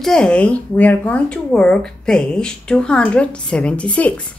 Today we are going to work page 276.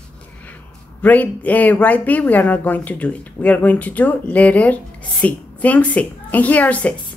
Right, uh, B, we are not going to do it. We are going to do letter C. Think C. And here says,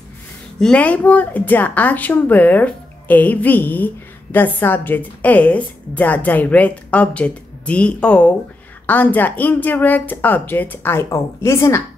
label the action verb AV, the subject is the direct object DO, and the indirect object IO. Listen up.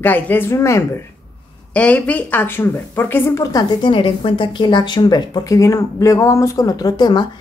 Guys, let's remember AV Action Verb. ¿Por qué es importante tener en cuenta aquí el Action Verb? Porque luego vamos con otro tema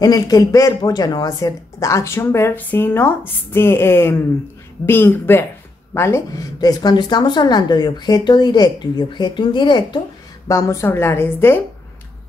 en el que el verbo ya no va a ser Action Verb, sino este, em, being verb, ¿vale? Entonces, cuando estamos hablando de objeto directo y de objeto indirecto, vamos a hablar es de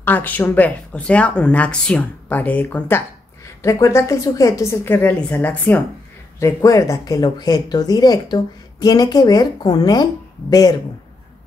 Action Verb, o sea, una acción, pare de contar. Recuerda que el sujeto es el que realiza la acción. Recuerda que el objeto directo tiene que ver con el verbo.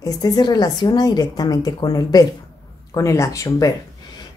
Este se relaciona directamente con el verbo, con el action verb.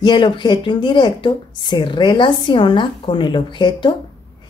Y el objeto indirecto se relaciona con el objeto,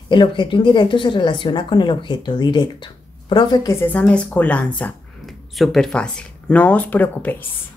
el objeto indirecto se relaciona con el objeto directo. Profe, ¿qué es esa mezcolanza? Súper fácil, no os preocupéis.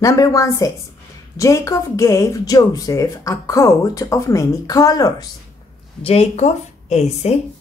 Number one says, Jacob gave Joseph a coat of many colors. Jacob, ese,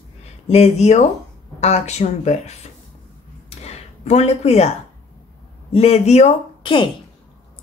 le dio action verb. Ponle cuidado. ¿Le dio qué?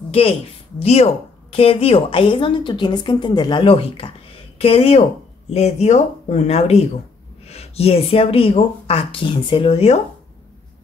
Gave, dio. ¿Qué dio? Ahí es donde tú tienes que entender la lógica. ¿Qué dio? Le dio un abrigo. ¿Y ese abrigo a quién se lo dio?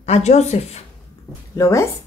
A Joseph. ¿Lo ves?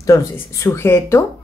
Entonces, sujeto,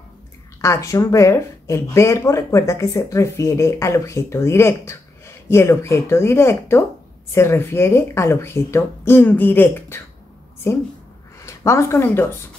action verb. El verbo recuerda que se refiere al objeto directo. Y el objeto directo se refiere al objeto indirecto. ¿Sí? Vamos con el 2.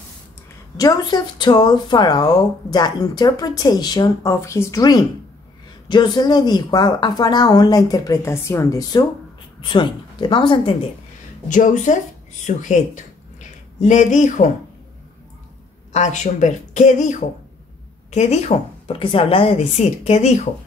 Joseph told Pharaoh the interpretation of his dream. Joseph le dijo a, a, Faraón la interpretación de su sueño. Entonces vamos a entender. Joseph, sujeto. Le dijo, action verb. ¿Qué dijo? ¿Qué dijo? Porque se habla de decir. ¿Qué dijo?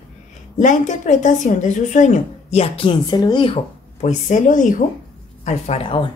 La interpretación de su sueño. ¿Y a quién se lo dijo? Pues se lo dijo al faraón.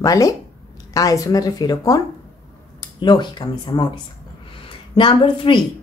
¿Vale? A eso me refiero con lógica, mis amores. Number three,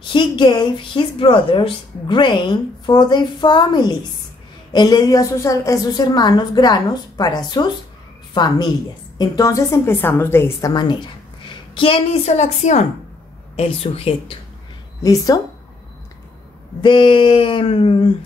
he gave his brothers grain for their families. Él le dio a sus, a sus hermanos granos para sus familias. Entonces empezamos de esta manera. ¿Quién hizo la acción? El sujeto. ¿Listo? De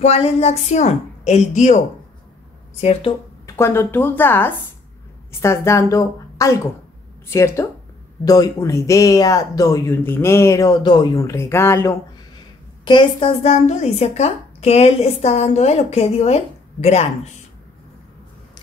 ¿Cuál es la acción? El dio, ¿cierto? Cuando tú das, estás dando algo, ¿cierto? Doy una idea, doy un dinero, doy un regalo. ¿Qué estás dando? Dice acá, ¿qué él está dando él o qué dio él? Granos.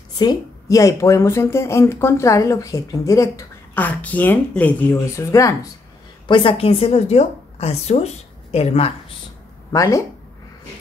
¿Sí? Y ahí podemos encontrar el objeto indirecto. ¿A quién le dio esos granos? Pues a quién se los dio? A sus hermanos. ¿Vale?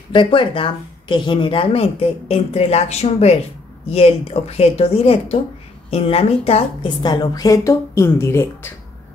Recuerda que generalmente entre el action verb y el objeto directo, en la mitad está el objeto indirecto.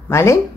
¿Vale?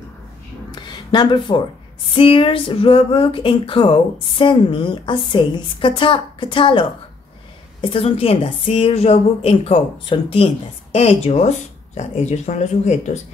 Number four. Sears, Roebuck Co. send me a sales catalog. Estas son tiendas. Sears, Roebuck Co. son tiendas. Ellos, o sea, ellos fueron los sujetos,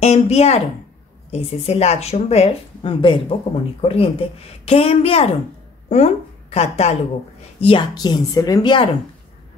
enviaron. Ese es el action verb, un verbo común y corriente. ¿Qué enviaron? Un catálogo. ¿Y a quién se lo enviaron?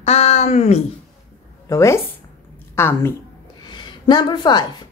A mí. ¿Lo ves? A mí. Number five.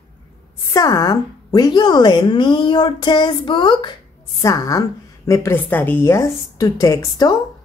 Sam, will you lend me your textbook? Sam, ¿me prestarías tu texto?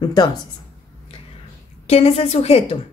Entonces, ¿quién es el sujeto?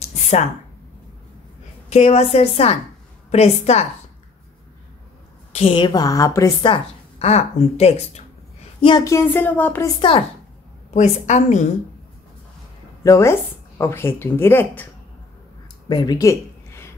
Sam. ¿Qué va a hacer Sam? Prestar. ¿Qué va a prestar? Ah, un texto. ¿Y a quién se lo va a prestar? Pues a mí. ¿Lo ves? Objeto indirecto. Very good.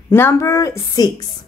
Number six.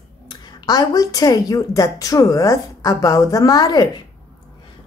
I will tell you the truth about the matter.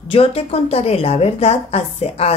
Yo te contaré la verdad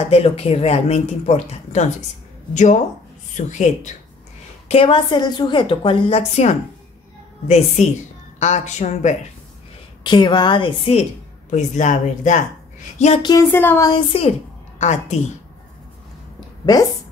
de lo que realmente importa. Entonces, yo, sujeto. ¿Qué va a hacer el sujeto? ¿Cuál es la acción? Decir. Action verb. ¿Qué va a decir? Pues la verdad. ¿Y a quién se la va a decir? A ti. ¿Ves?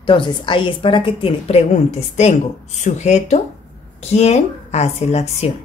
Entonces, ahí es para que tiene, preguntes. Tengo sujeto, ¿Quién hace la acción?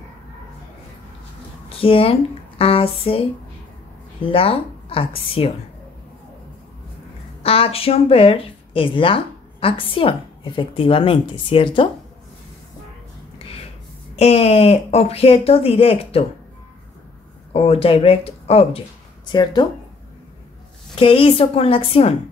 ¿Quién hace la acción? Action verb es la acción, efectivamente, ¿cierto? Eh, objeto directo o direct object, ¿cierto? ¿Qué hizo con la acción?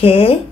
¿Qué,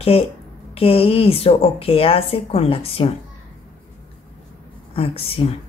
qué, qué hizo o qué hace con la acción? Acción.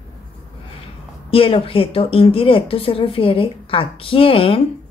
Y el objeto indirecto se refiere a quién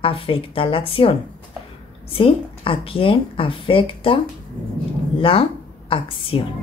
afecta la acción. ¿Sí? A quién afecta la acción.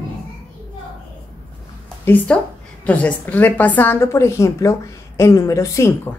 ¿Listo? Entonces, repasando, por ejemplo, el número 5.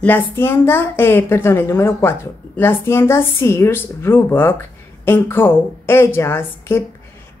Las tiendas, eh, perdón, el número 4. Las tiendas Sears, Roebuck, Co, ellas, ¿qué,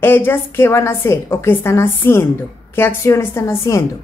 ellas qué van a hacer o qué están haciendo? ¿Qué acción están haciendo?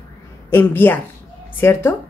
Enviar, ¿cierto?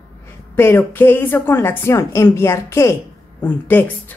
Pero ¿qué hizo con la acción? ¿Enviar qué? Un texto.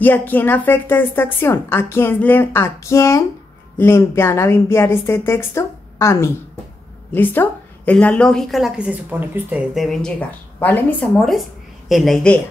¿Y a quién afecta esta acción? ¿A quién le, a quién le van a enviar este texto? A mí. ¿Listo? Es la lógica a la que se supone que ustedes deben llegar. ¿Vale, mis amores? Es la idea.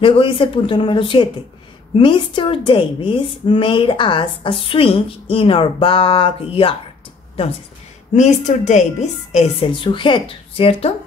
Luego dice el punto número 7. Mr. Davis made us a swing in our backyard. Entonces, Mr. Davis es el sujeto, ¿cierto?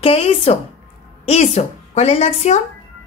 ¿Qué hizo? Hizo. ¿Cuál es la acción?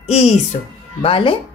Hizo, ¿vale?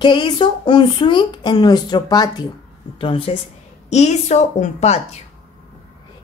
¿Qué hizo? Un swing en nuestro patio. Entonces, hizo un patio.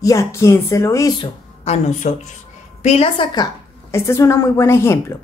¿Y a quién se lo hizo? a nosotros. Pilas acá. Este es un muy buen ejemplo.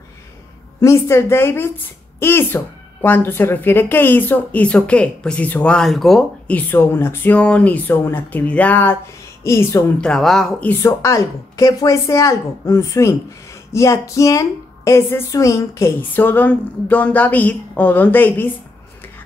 Mr. Davids hizo. Cuando se refiere que hizo, ¿hizo qué? Pues hizo algo, hizo una acción, hizo una actividad, hizo un trabajo, hizo algo. ¿Qué fue ese algo? Un swing. ¿Y a quién ese swing que hizo don, don David o don Davis,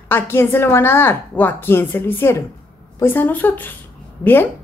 a quién se lo van a dar o a quién se lo hicieron? Pues a nosotros. ¿Bien?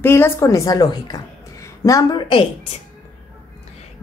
Pilas con esa lógica. Number 8.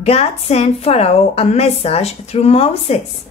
God sent Pharaoh a message through Moses.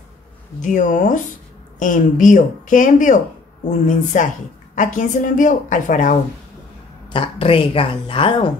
Dios envió. ¿Qué envió? Un mensaje. ¿A quién se lo envió? Al faraón. Está regalado.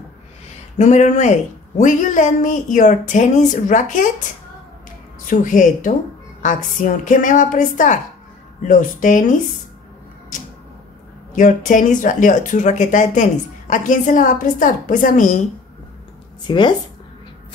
Número 9. Will you lend me your tennis racket? Sujeto, acción. ¿Qué me va a prestar? Los tenis. Your tennis, su raqueta de tenis. ¿A quién se la va a prestar? Pues a mí. ¿Sí ves?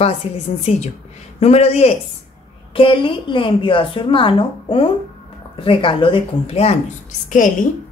Fácil y sencillo. Número 10. Kelly le envió a su hermano un regalo de cumpleaños. Kelly,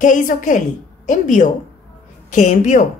¿qué hizo Kelly? Envió, ¿qué envió?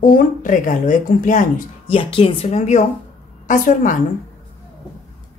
Un regalo de cumpleaños. ¿Y a quién se lo envió? A su hermano.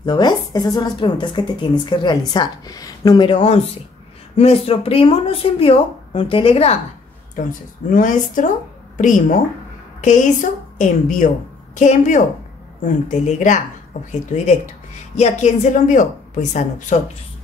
¿Lo ves? Esas son las preguntas que te tienes que realizar. Número 11. Nuestro primo nos envió un telegrama. Entonces, nuestro primo, ¿qué hizo? envió. ¿Qué envió? Un telegrama, objeto directo. ¿Y a quién se lo envió? Pues a nosotros.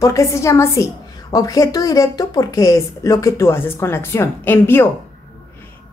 ¿Por qué se llama así? Objeto directo porque es lo que tú haces con la acción. Envió.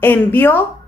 Envió,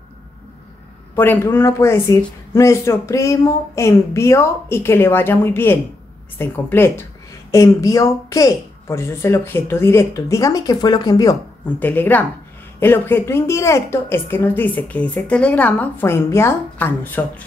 por ejemplo, uno puede decir, nuestro primo envió y que le vaya muy bien. Está incompleto. ¿Envió qué? Por eso es el objeto directo. Dígame qué fue lo que envió. Un telegrama. El objeto indirecto es que nos dice que ese telegrama fue enviado a nosotros.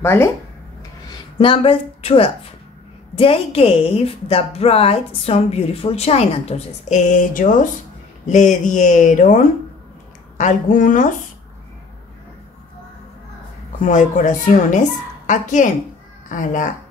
¿Vale? Number 12. They gave the bride some beautiful china. Entonces, ellos le dieron algunos como decoraciones. ¿A quién? A la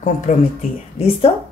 comprometida. ¿Listo?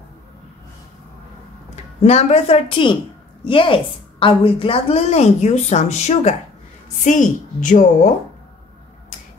Number 13. Yes, I will gladly lend you some sugar. Sí, yo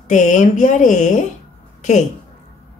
te enviaré, ¿qué?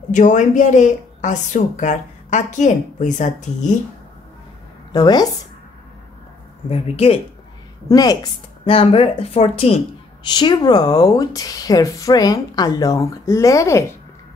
Yo enviaré azúcar. ¿A quién? Pues a ti. ¿Lo ves? Very good. Next, number 14. She wrote her friend a long letter.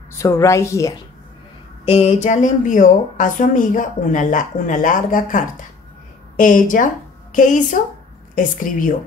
So right here. Ella le envió a su amiga una, una larga carta. Ella ¿Qué hizo? Escribió.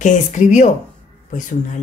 ¿Qué escribió? Pues una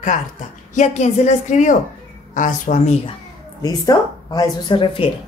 carta. ¿Y a quién se la escribió? A su amiga. ¿Listo? A eso se refiere.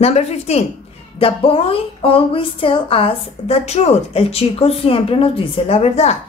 Number 15. The boy always tells us the truth. El chico siempre nos dice la verdad.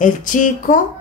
El chico,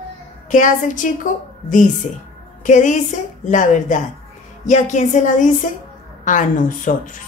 ¿qué hace el chico? Dice. ¿Qué dice? La verdad. ¿Y a quién se la dice? A nosotros.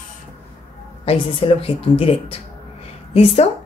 Ahí es el objeto indirecto. ¿Listo?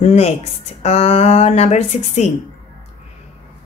Next, uh, number 16.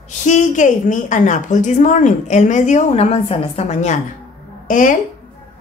He gave me an apple this morning. Él me dio una manzana esta mañana. Él,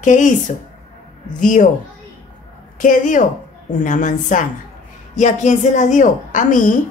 ¿qué hizo? Dio. ¿Qué dio? Una manzana. ¿Y a quién se la dio? A mí.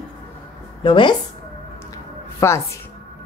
¿Lo ves? Fácil.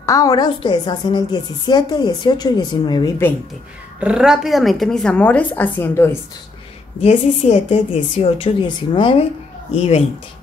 Ahora ustedes hacen el 17, 18, 19 y 20. Rápidamente, mis amores, haciendo estos. 17, 18, 19 y 20.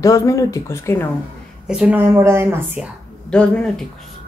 Dos minuticos que no, eso no demora demasiado. Dos minuticos.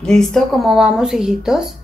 ¿Listo? ¿Cómo vamos, hijitos?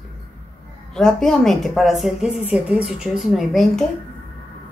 Rápidamente, para hacer el 17, 18, 19 y 20,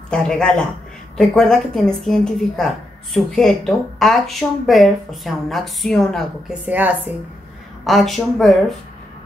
está regalado. Recuerda que tienes que identificar sujeto, action verb, o sea, una acción, algo que se hace, action verb,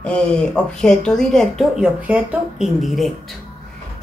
eh, objeto directo y objeto indirecto.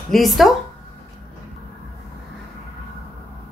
¿Listo?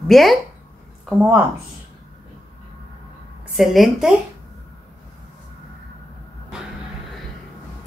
¿Bien? ¿Cómo vamos? Excelente.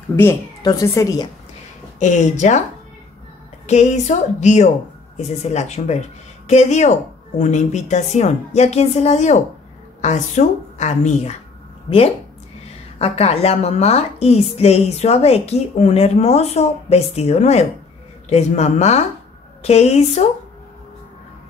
Bien, entonces sería, ella, ¿qué hizo? Dio, ese es el action verb. ¿Qué dio? Una invitación. ¿Y a quién se la dio? A su amiga. ¿Bien? Acá la mamá le hizo a Becky un hermoso vestido nuevo. Entonces, mamá, ¿qué hizo?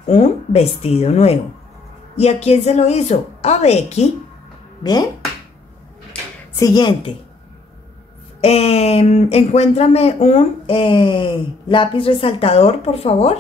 Un vestido nuevo. ¿Y a quién se lo hizo? A Becky. ¿Bien? Siguiente. Em, encuéntrame un eh, lápiz resaltador, por favor.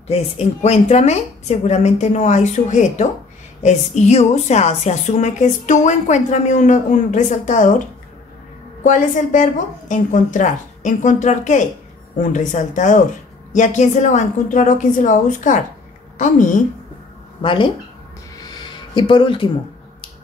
Entonces, encuéntrame, seguramente no hay sujeto, es you, o sea, se asume que es tú, encuéntrame un, un resaltador. ¿Cuál es el verbo? Encontrar. ¿Encontrar qué? Un resaltador. ¿Y a quién se lo va a encontrar o a quién se lo va a buscar? A mí, ¿vale? Y por último,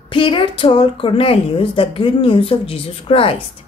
Peter told Cornelius the good news of Jesus Christ.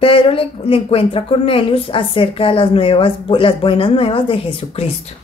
Pedro le, encuentra a Cornelius acerca de las, nuevas, las buenas nuevas de Jesucristo.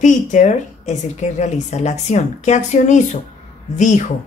Peter es el que realiza la acción. ¿Qué acción hizo? Dijo.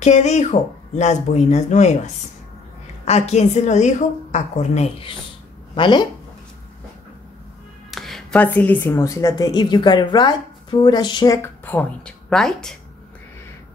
¿Qué dijo? Las buenas nuevas. ¿A quién se lo dijo? A Cornelius. ¿Vale? Facilísimo. Si la te, if you got it right, put a check point. Right?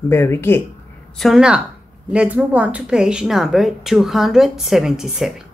Very good. So now, Let's move on to page number 277.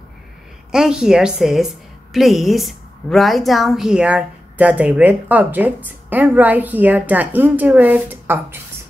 And here says, please write down here the direct objects and write here the indirect objects.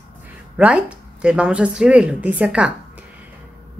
Right? Entonces vamos a escribirlo. Dice acá,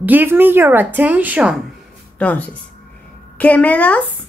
give me your attention. Entonces, ¿qué me das?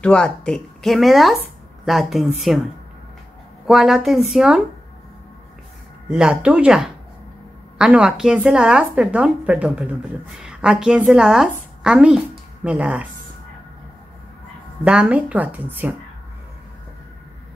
Tu ate ¿Qué me das? La atención. ¿Cuál atención? La tuya. Ah, no, ¿a quién se la das? Perdón, perdón, perdón, perdón. ¿A quién se la das? A mí me la das. Dame tu atención.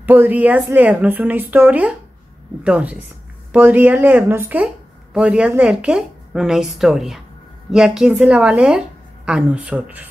¿Podrías leernos una historia? Entonces, ¿podrías leernos qué? ¿Podrías leer qué? Una historia. ¿Y a quién se la va a leer? A nosotros.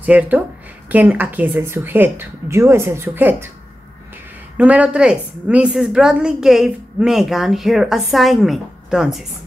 ¿Cierto? ¿Quién, aquí es el sujeto. You es el sujeto. Número 3. Mrs. Bradley gave Megan her assignment. Entonces,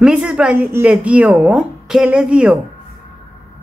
Mrs. Bradley le dio, ¿qué le dio?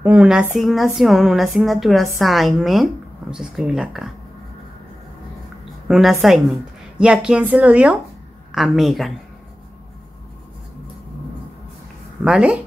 Una asignación, una asignatura assignment. Vamos a escribirla acá. Un assignment. ¿Y a quién se lo dio? A Megan. ¿Vale?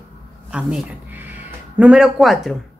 A Megan. Número 4.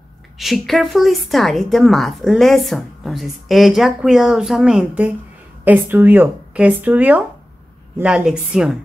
She carefully studied the math lesson. Entonces, ella cuidadosamente estudió. ¿Qué estudió? La lección.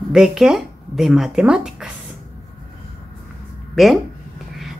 ¿De qué? De matemáticas. ¿Bien?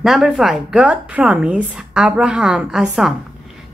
Number five, God promised Abraham a son.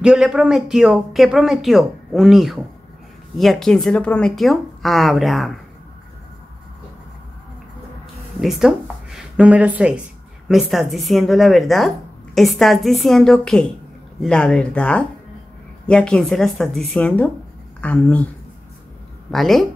Dios le prometió, ¿qué prometió? Un hijo. ¿Y a quién se lo prometió? A Abraham. ¿Listo? Número 6. ¿Me estás diciendo la verdad? ¿Estás diciendo qué? La verdad. ¿Y a quién se la estás diciendo? A mí. ¿Vale?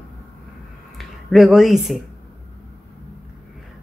Luego dice,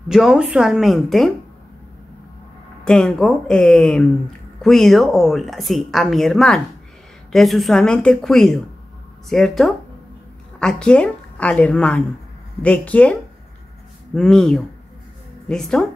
yo usualmente tengo, em, cuido, o sí, a mi hermano. Entonces usualmente cuido, ¿cierto? ¿A quién? Al hermano. ¿De quién? Mío. ¿Listo?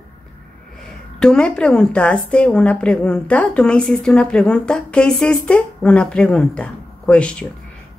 Tú me preguntaste una pregunta, tú me hiciste una pregunta. ¿Qué hiciste? Una pregunta. Question.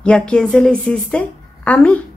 ¿Y a quién se le hiciste? A mí.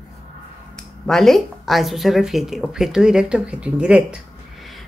¿Vale? A eso se refiere. Objeto directo, objeto indirecto.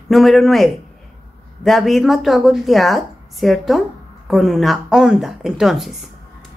Número 9. David mató a Goliat, ¿cierto? Con una onda. Entonces,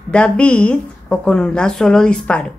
David, o con un solo disparo.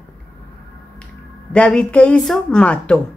David, ¿qué hizo? Mató.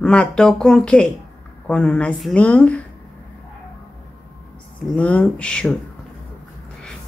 ¿Mató con qué? Con una sling. Sling shoot.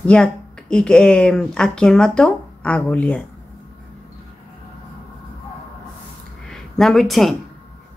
¿Y a, eh, ¿a quién mató? A Goliat. Number 10.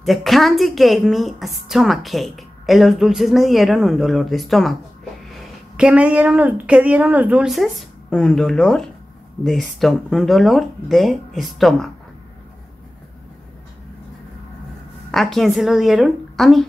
The candy gave me a stomach ache. Los dulces me dieron un dolor de estómago. ¿Qué me dieron los, qué dieron los dulces? Un dolor de estómago. Un dolor de estómago. ¿A quién se lo dieron? A mí.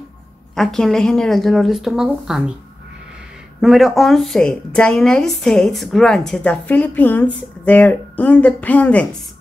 ¿A quién le generó el dolor de estómago? A mí. Número 11. The United States granted the Philippines their independence.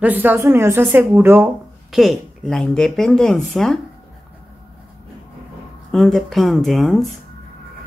Los Estados Unidos aseguró que la independencia Independence.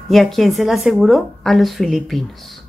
¿Y a quién se la aseguró? A los filipinos.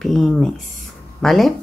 Pines. ¿Vale?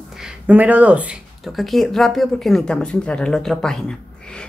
Número 12. Toca aquí rápido porque necesitamos entrar a la otra página.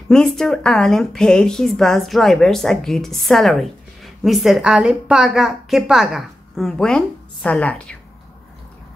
Mr. Allen paid his bus drivers a good salary. Mr. Allen paga, ¿qué paga? Un buen salario.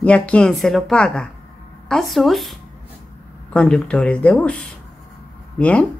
¿Y a quién se lo paga? A sus conductores de bus. ¿Bien?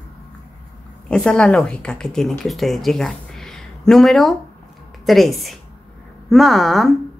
Esa es la lógica que tienen que ustedes llegar. Número 13. Mom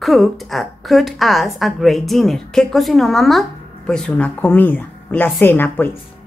cooked, cooked us a great dinner. ¿Qué cocinó mamá? Pues una comida, la cena pues.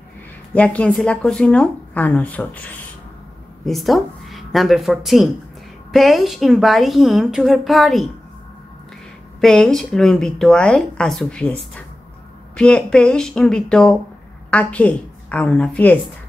¿Y a quién se la cocinó? A nosotros. ¿Listo? Number 14. Paige invited him to her party. Paige lo invitó a él a su fiesta. Paige invitó a qué? A una fiesta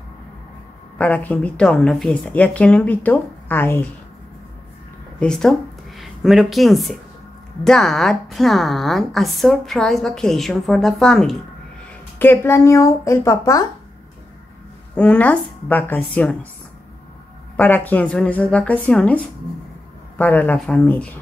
para que invitó a una fiesta. ¿Y a quién lo invitó? A él. ¿Listo? Número 15. Dad planned a surprise vacation for the family. ¿Qué planeó el papá? Unas vacaciones. ¿Para quién son esas vacaciones? Para la familia.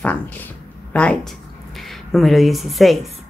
Family. Right? Número 16.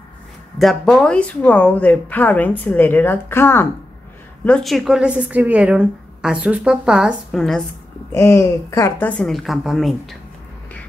The boys wrote their parents letter at camp los chicos les escribieron a sus papás unas eh, cartas en el campamento.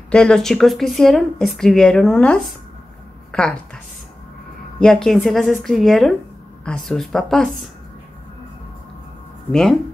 Entonces los chicos que hicieron, escribieron unas cartas. ¿Y a quién se las escribieron? A sus papás. Bien.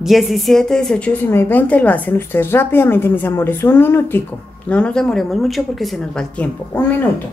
17, 18, 19 y 20 lo hacen ustedes rápidamente, mis amores. Un minutico. No nos demoremos mucho porque se nos va el tiempo. Un minuto.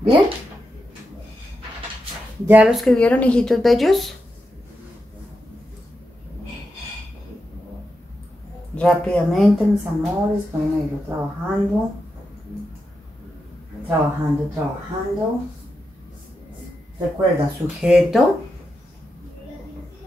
Bien. ¿Ya lo escribieron, hijitos bellos? Rápidamente, mis amores, pueden irlo trabajando. Trabajando, trabajando. Recuerda, sujeto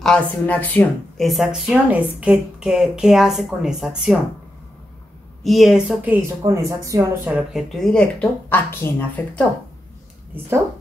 hace una acción. Esa acción es qué, qué hace con esa acción. Y eso que hizo con esa acción, o sea, el objeto directo, ¿a quién afectó? ¿Listo?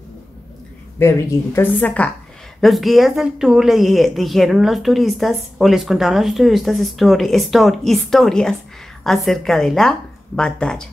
Very good. Entonces acá, los guías del tour le dijeron a los turistas, o les contaron a los turistas historias acerca de la batalla.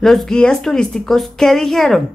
Los guías turísticos, ¿qué dijeron?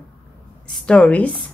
Stories.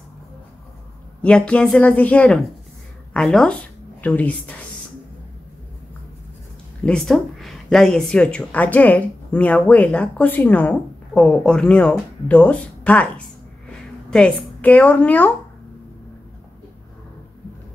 ¿Y a quién se las dijeron? A los turistas. ¿Listo? La 18. Ayer mi abuela cocinó o horneó dos pies. ¿Qué horneó?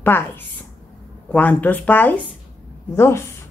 Pies. ¿Cuántos pies? Dos.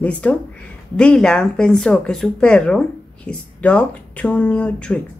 ¿Listo? Dylan pensó que su perro, his dog, two new tricks.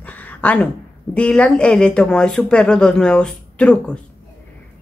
Ah, no. Dylan eh, le tomó de su perro dos nuevos trucos.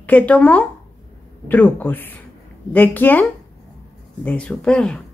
¿Qué tomó? Trucos. ¿De quién? De su perro.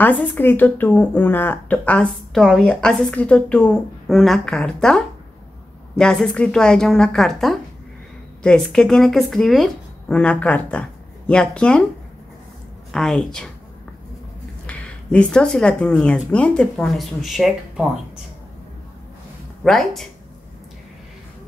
¿Has escrito tú una, has, todavía, has escrito tú una carta? ¿Le has escrito a ella una carta? Entonces, ¿qué tiene que escribir? Una carta. ¿Y a quién? A ella. ¿Listo? Si la tenías bien, te pones un checkpoint. Right?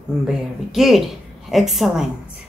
Very good. Excellent.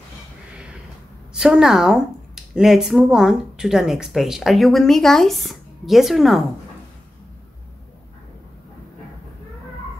So now, let's move on to the next page. Are you with me, guys? Yes or no?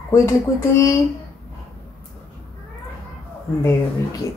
Quickly, quickly. Very good.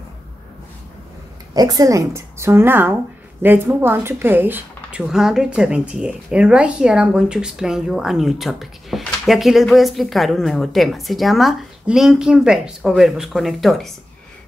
Excellent. So now let's move on to page 278. And right here I'm going to explain you a new topic. Y aquí les voy a explicar un nuevo tema. Se llama linking verbs o verbos conectores.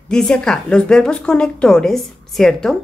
Dice acá, los verbos conectores, ¿cierto?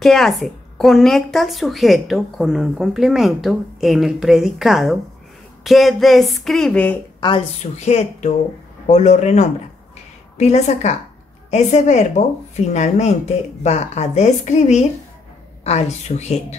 ¿Qué hace? Conecta al sujeto con un complemento en el predicado que describe al sujeto o lo renombra. Pilas acá, ese verbo finalmente va a describir al sujeto.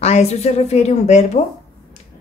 A eso se refiere un verbo,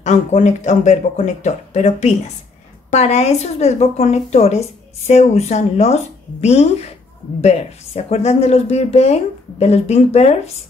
a un, verbo conector. Pero pilas, para esos verbos conectores se usan los being verbs. ¿Se acuerdan de los being, de los verbs?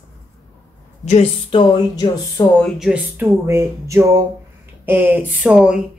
Yo estoy, yo soy, yo estuve, yo eh, soy,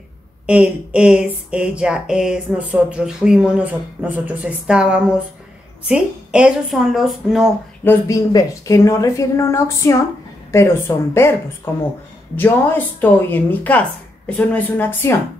él es, ella es, nosotros fuimos, nosotros estábamos, ¿sí? Esos son los, no, los being verbs, que no refieren a una opción, pero son verbos, como yo estoy en mi casa, eso no es una acción,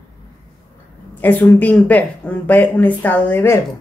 es un being verb, un, estado de verbo,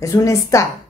es un estado.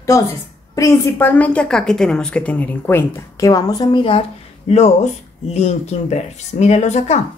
Entonces, Principalmente acá que tenemos que tener en cuenta, que vamos a mirar los linking verbs. Mírenlos acá.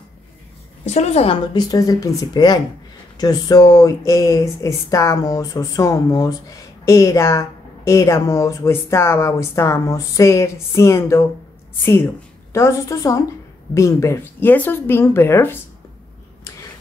Eso los habíamos visto desde el principio de año. Yo soy, es, estamos o somos, era, éramos o estaba o estábamos, ser, siendo, sido. Todos estos son being verbs. Y esos being verbs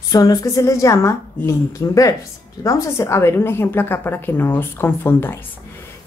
son los que se les llama linking verbs. vamos a, hacer, a ver un ejemplo acá para que no os confundáis.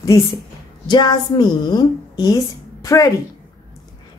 Dice, Jasmine is pretty.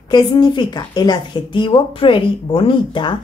¿Qué significa? El adjetivo pretty, bonita,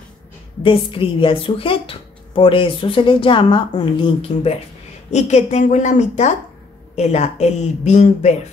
describe al sujeto. Por eso se le llama un linking verb. ¿Y qué tengo en la mitad? El, being verb.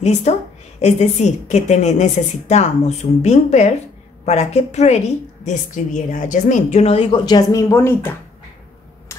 ¿Listo? Es decir, que necesitábamos un being verb para que pretty describiera a Jasmine. Yo no digo Jasmine bonita.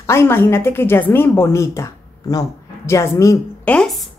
Ah, imagínate que Jasmine bonita. No, Jasmine es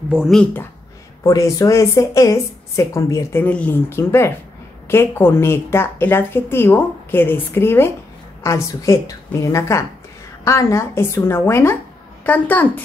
bonita. Por eso ese es se convierte en el linking verb, que conecta el adjetivo que describe al sujeto. Miren acá. Ana es una buena cantante.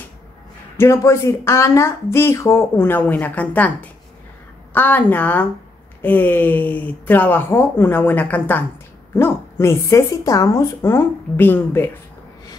Yo no puedo decir Ana dijo una buena cantante. Ana eh, trabajó una buena cantante. No, necesitamos un being verb.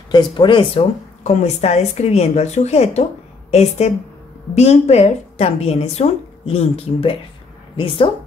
Entonces, por eso, como está describiendo al sujeto, este being verb también es un linking verb. ¿Listo?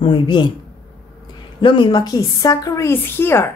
Muy bien. Lo mismo aquí, Zachary is here.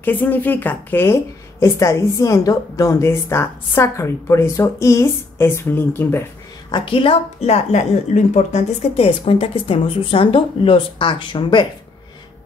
¿Qué significa? Que está diciendo dónde está Zachary. Por eso is es un linking verb. Aquí lo importante es que te des cuenta que estemos usando los action verb.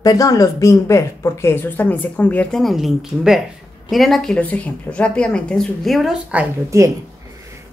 Perdón, los being verb, porque esos también se convierten en linking verb. Miren aquí los ejemplos rápidamente en sus libros, ahí lo tienen,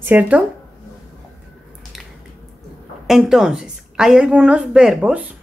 ¿cierto? Entonces, hay algunos verbos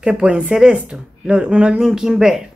que pueden ser esto, unos linking verb.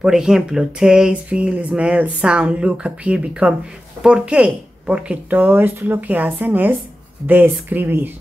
Por ejemplo, taste, feel, smell, sound, look, appear, become. ¿Por qué? Porque todo esto lo que hacen es describir.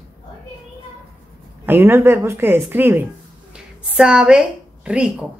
Hay unos verbos que describen. Sabe rico.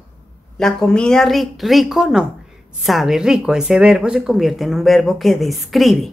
La comida rico, no. Sabe rico. Ese verbo se convierte en un verbo que describe.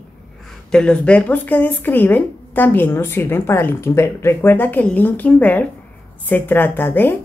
Entonces los verbos que describen también nos sirven para linking verb. Recuerda que el linking verb se trata de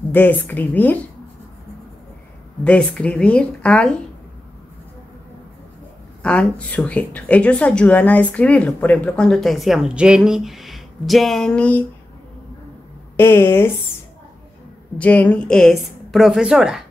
describir, describir al, al sujeto. Ellos ayudan a describirlo. Por ejemplo, cuando te decíamos Jenny, Jenny es, Jenny es profesora.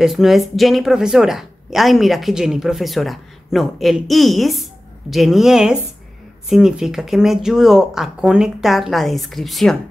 Entonces no es Jenny profesora. Ay, mira que Jenny profesora. No, el is, Jenny es, significa que me ayudó a conectar la descripción.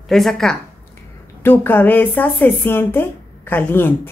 Entonces acá, tu cabeza se siente caliente.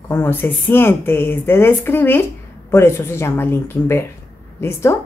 Como se siente es de describir, por eso se llama linking verb. ¿Listo?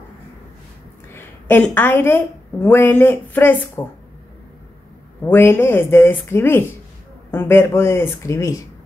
El aire huele fresco. Huele es de describir, un verbo de describir.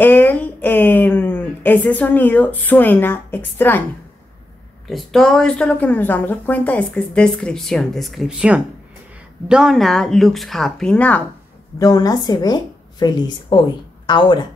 Em, ese sonido suena extraño. Entonces, todo esto lo que nos damos cuenta es que es descripción, descripción. Donna looks happy now. Donna se ve feliz hoy, ahora.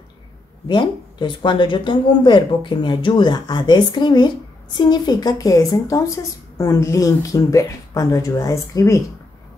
¿Bien? Entonces, cuando yo tengo un verbo que me ayuda a describir, significa que es entonces un linking verb, cuando ayuda a describir.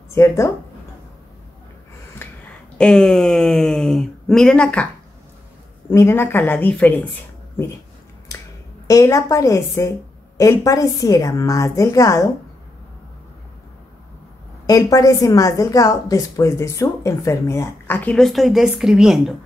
¿Cierto? Eh, miren acá. Miren acá la diferencia. Miren. Él aparece él pareciera más delgado, él parece más delgado después de su enfermedad. Aquí lo estoy describiendo,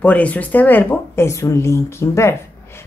por eso este verbo es un linking verb.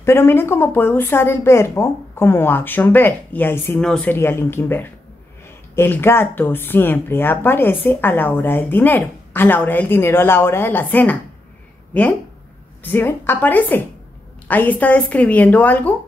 Pero miren cómo puedo usar el verbo como action verb, y ahí sí no sería linking verb. El gato siempre aparece a la hora del dinero, a la hora del dinero, a la hora de la cena. ¿Bien? ¿Sí ven? Aparece. Ahí está describiendo algo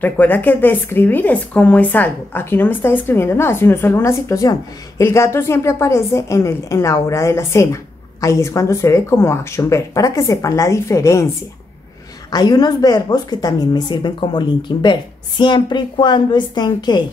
Recuerda que describir es cómo es algo. Aquí no me está describiendo nada, sino solo una situación. El gato siempre aparece en, el, en la hora de la cena. Ahí es cuando se ve como action verb, para que sepan la diferencia. Hay unos verbos que también me sirven como linking verb, siempre y cuando estén ¿qué?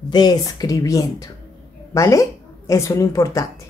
describiendo. ¿Vale? Eso es lo importante.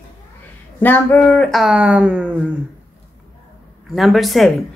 Number, um, number seven.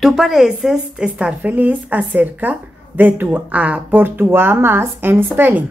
Tú pareces estar feliz acerca de tu A por tu A más en spelling.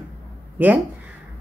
Bien,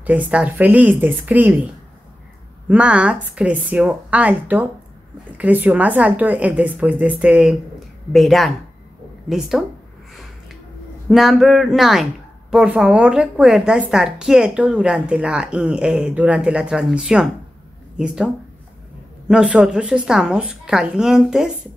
de estar feliz, describe. Max creció alto, creció más alto después de este verano. ¿Listo? Number 9. Por favor recuerda estar quieto durante la, eh, durante la transmisión. ¿Listo? Nosotros estamos calientes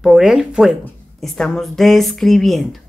por el fuego. Estamos describiendo.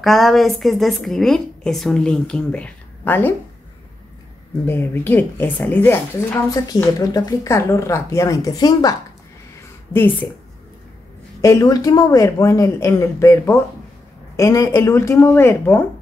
Cada vez que es describir es un linking verb, ¿vale? Very good, esa es la idea. Entonces vamos aquí de pronto a aplicarlo rápidamente. Think back. Dice, el último verbo en el, en el verbo, en el, el último verbo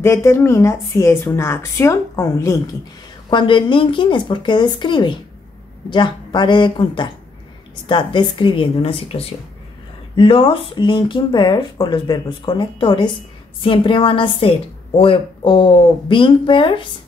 determina si es una acción o un linking. Cuando el linking es porque describe. Ya, pare de contar. Está describiendo una situación. Los linking verbs o los verbos conectores siempre van a ser o, o being verbs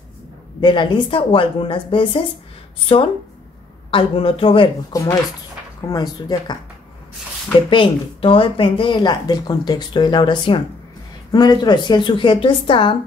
de la lista o algunas veces son algún otro verbo, como estos, como estos de acá. Depende, todo depende del contexto de la oración. Número 3, si el sujeto está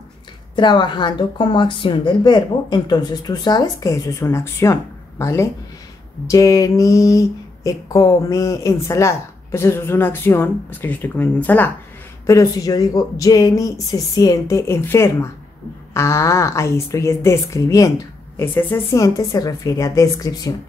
trabajando como acción del verbo, entonces tú sabes que eso es una acción, ¿vale? Jenny eh, come ensalada, pues eso es una acción, pues que yo estoy comiendo ensalada. Pero si yo digo, Jenny se siente enferma, ah, ahí estoy es describiendo. Ese se siente se refiere a descripción.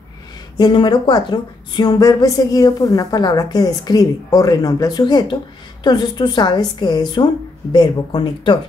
Y el número cuatro, si un verbo es seguido por una palabra que describe o renombra al sujeto, entonces tú sabes que es un verbo conector.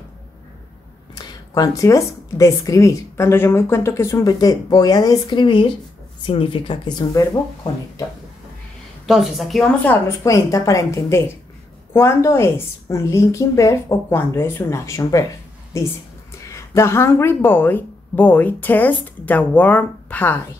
Si ves, describir. Cuando yo me cuenta que es un voy a describir, significa que es un verbo conector. Entonces, aquí vamos a darnos cuenta para entender ¿Cuándo es un linking verb o cuándo es un action verb? Dice, The hungry boy, boy test the warm pie.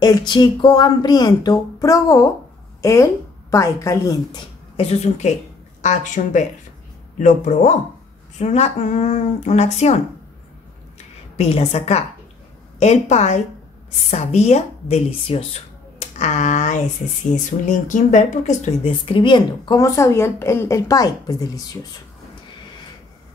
El chico hambriento probó el pie caliente. Eso es un qué? Action verb. Lo probó. Es una, una acción. Pilas acá. El pie sabía delicioso. Ah, ese sí es un linking verb porque estoy describiendo. ¿Cómo sabía el, el, pie? Pues delicioso.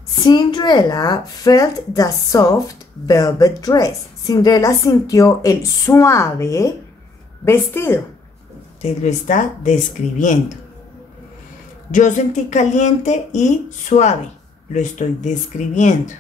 Cinderella felt the soft velvet dress. Cinderella sintió el suave vestido. Entonces lo está describiendo. Yo sentí caliente y suave. Lo estoy describiendo.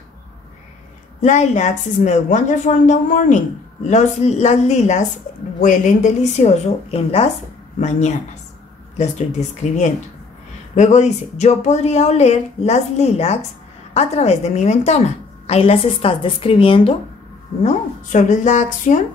Lilacs smell wonderful in the morning. las lilas huelen delicioso en las mañanas. La estoy describiendo. Luego dice, yo podría oler las lilacs a través de mi ventana. Ahí las estás describiendo. No, solo es la acción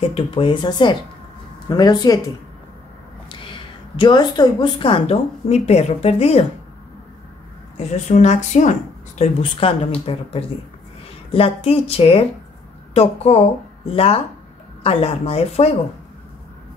que tú puedes hacer. Número 7. Yo estoy buscando mi perro perdido. Eso es una acción. Estoy buscando mi perro perdido. La teacher tocó la alarma de fuego.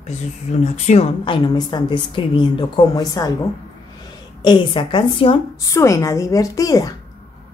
Pues eso es una acción. Ahí no me están describiendo cómo es algo. Esa canción suena divertida.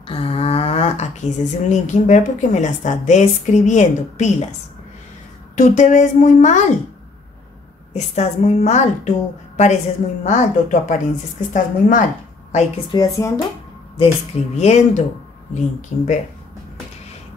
Ah, aquí ese es un linking verb porque me la está describiendo. Pilas. Tú te ves muy mal estás muy mal, tú pareces muy mal, o tu apariencia es que estás muy mal. ¿Ahí qué estoy haciendo? Describiendo linking verb.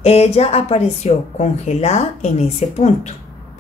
Ella apareció congelada en ese punto.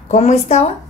¿Cómo estaba?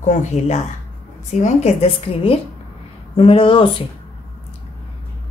Congelada. ¿Sí ven que es describir? Número 12.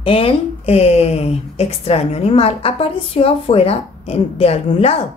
El eh, extraño animal apareció afuera de algún lado.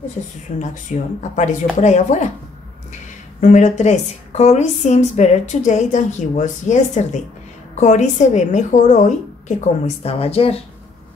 Pues eso es una acción. Apareció por ahí afuera. Número 13. Cory seems better today than he was yesterday. Cory se ve mejor hoy que como estaba ayer.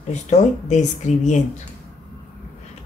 Lo estoy describiendo.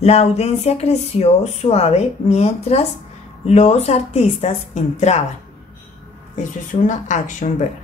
La audiencia creció suave mientras los artistas entraban. Eso es una action verb.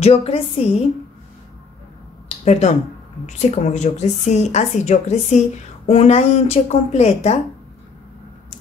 Yo crecí, perdón, sí, como que yo crecí, así ah, yo crecí una inche completa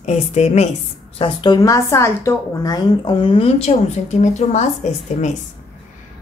este mes. O sea, estoy más alto, una un inche, un centímetro más este mes.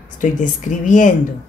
Estoy describiendo.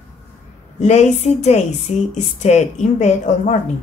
Lazy Daisy stayed in bed all morning.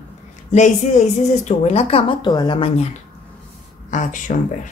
Lazy Daisy estuvo en la cama toda la mañana. Action verb.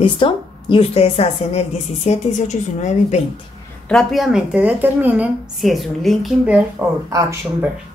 ¿Listo? Y ustedes hacen el 17, 18, 19 y 20. Rápidamente determinen si es un linking verb o action verb.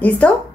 ¿Listo?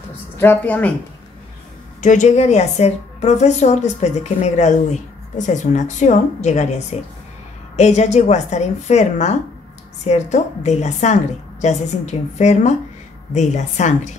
Entonces, rápidamente. Yo llegaría a ser profesor después de que me gradué. Pues es una acción, llegaría a ser. Ella llegó a estar enferma, ¿cierto? De la sangre. Ya se sintió enferma de la sangre.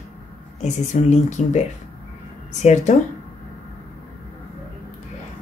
Ese es un linking verb, ¿cierto?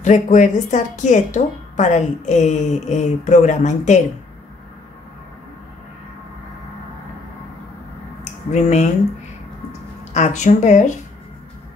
Recuerde estar quieto para el eh, programa entero. Remain action verb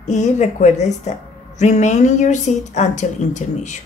y recuerde estar remain in your seat until intermission.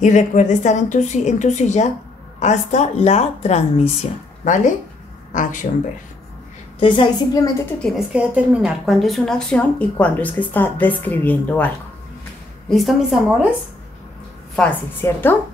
Y recuerde estar en tu, en tu silla hasta la transmisión, ¿vale? Action verb. Entonces ahí simplemente te tienes que determinar cuándo es una acción y cuándo es que está describiendo algo. ¿Listo, mis amores? Fácil, ¿cierto?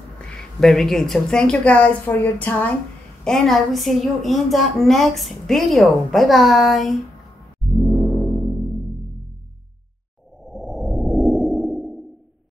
Very good. So thank you guys for your time and I will see you in the next video. Bye bye.